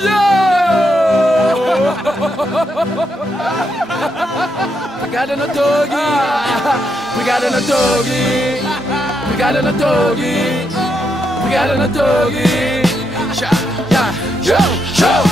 Yeah! doggy. We got pegada doggy. We got no doggy. We got togi. doggy. yeah, show, show.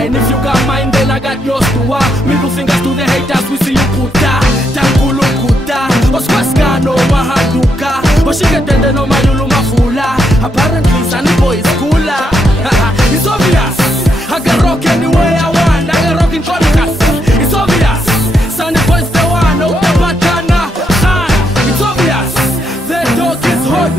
mine If you got mine then I got yours too ah. Middle fingers to the haters we see you puta Tankulu kuta no mahaduka, Oshiketende no mayulu mafula. Apparently sunny boys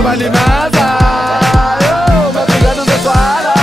ngizobalimaza mapingano zotwala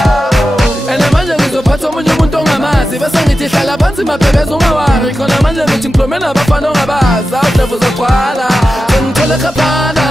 ende manje ngizophatha omunye umuntu ongamazi bese ngithi hlala phansi mabhebeza ungawari. Khona manje ngithi ngikhulume nabafana ongabazi awudlevu zogcwala sengithole khaphana.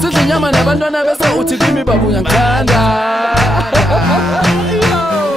Sidla inyama nabantwana bese uthi kimi babuya ngithanda.